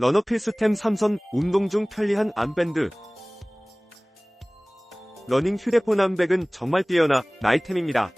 러너 필수템 삼선 운동 중 편리한 암밴드 러닝 휴대폰 암백은 정말 뛰어나 나이템입니다.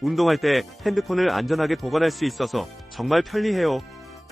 운동할 때 핸드폰을 안전하게 보관할 수 있어서 정말 편리해요.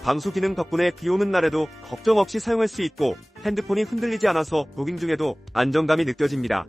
방수 기능 덕분에 비 오는 날에도 걱정 없이 사용할 수 있고 핸드폰이 흔들리지 않아서 로깅 중에도 안정감이 느껴집니다.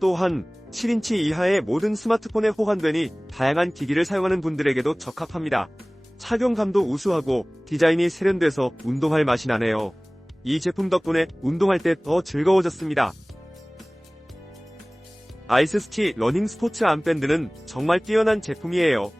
또한 7인치 이하의 모든 스마트폰에 호환되니 다양한 기기를 사용하는 분들에게도 적합합니다. 착용감도 우수하고 디자인이 세련돼서 운동할 맛이 나네요. 이 제품 덕분에 운동할 때 더 즐거워졌습니다. 아이스스티 러닝 스포츠 암밴드는 정말 뛰어난 제품이에요.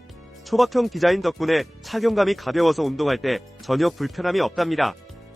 초박형 디자인 덕분에 착용감이 가벼워서 운동할 때 전혀 불편함이 없답니다.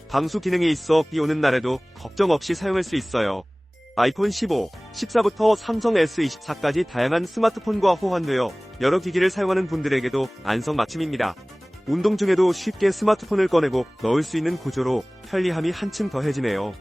방수 기능이 있어 비 오는 날에도 걱정 없이 사용할 수 있어요. 아이폰 15, 14부터 삼성 S24까지 다양한 스마트폰과 호환되어 여러 기기를 사용하는 분들에게도 안성맞춤입니다. 운동 중에도 쉽게 스마트폰을 꺼내고 넣을 수 있는 구조로 편리함이 한층 더해지네요.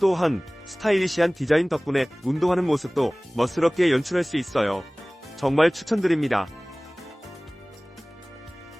또한 스타일리시한 디자인 덕분에 운동하는 모습도 멋스럽게 연출할 수 있어요. 정말 추천드립니다.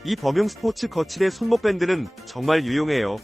이 범용 스포츠 거칠의 손목 밴드는 정말 유용해요.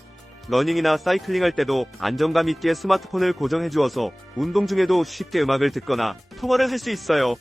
러닝이나 사이클링 할 때도 안정감 있게 스마트폰을 고정해 주어서 운동 중에도 쉽게 음악을 듣거나 통화를 할 수 있어요.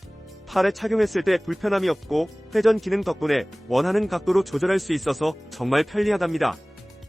팔에 착용했을 때 불편함이 없고 회전 기능 덕분에 원하는 각도로 조절할 수 있어서 정말 편리하답니다.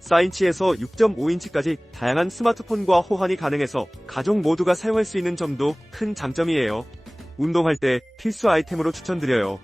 4인치에서 6.5인치까지 다양한 스마트폰과 호환이 가능해서 가족 모두가 사용할 수 있는 점도 큰 장점이에요. 운동할 때 필수 아이템으로 추천드려요.